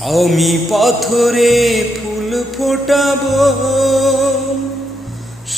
আমি পাথরে ফুল ফোটাবো,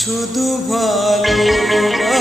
শুধু ভালোবাসা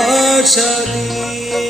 দিয়ে।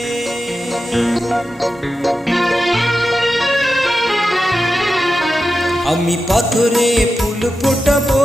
আমি পাথরে ফুল ফোটাবো,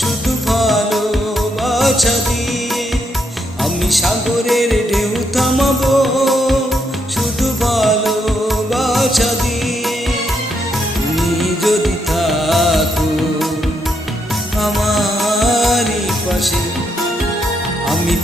শুধু ভালো ভালোবাসা দিয়ে।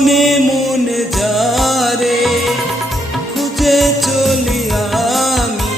মনে মনে যারে খুঁজে চলি আমি।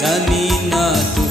জানি না তো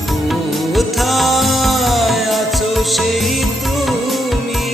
কোথায় আছো সেই তুমি।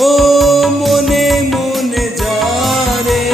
ও মনে মনে যারে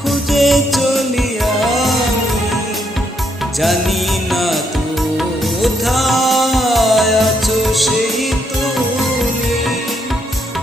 খুঁজে চলি আমি। জানি না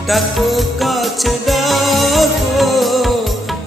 ডাকো, কাছে ডাকো,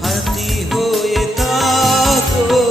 হাতি হয়ে থাকো।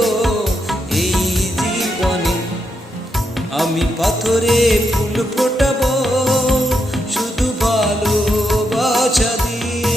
এই জীবনে আমি পাথরে ফুল ফোটাবো, শুধু ভালোবাসা দিয়ে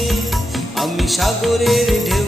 আমি সাগরের ঢেউ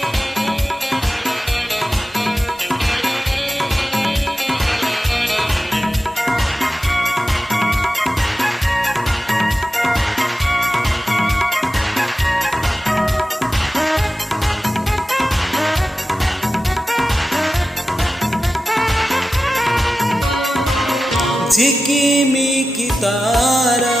ঝিকিমিকি তারা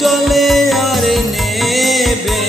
চলে আর নেবে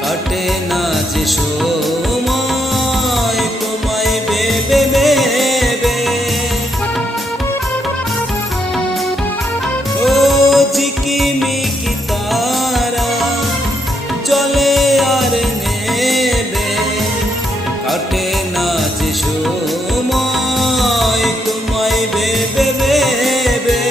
কাটে না যে সময়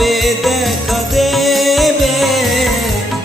কবে দেখা দেবে,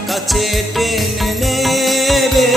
কাছে টেনে নেবে।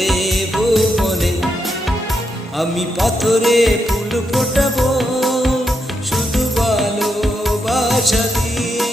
এই ভুবনে আমি পাথরে ফুল ফোটাবো, শুধু ভালোবাসা দিয়ে।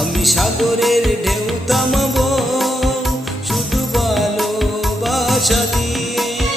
আমি সাগরের ঢেউ থামাবো, শুধু ভালোবাসা দিয়ে।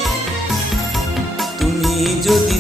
তুমি যদি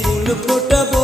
ফুল ফোটাবো।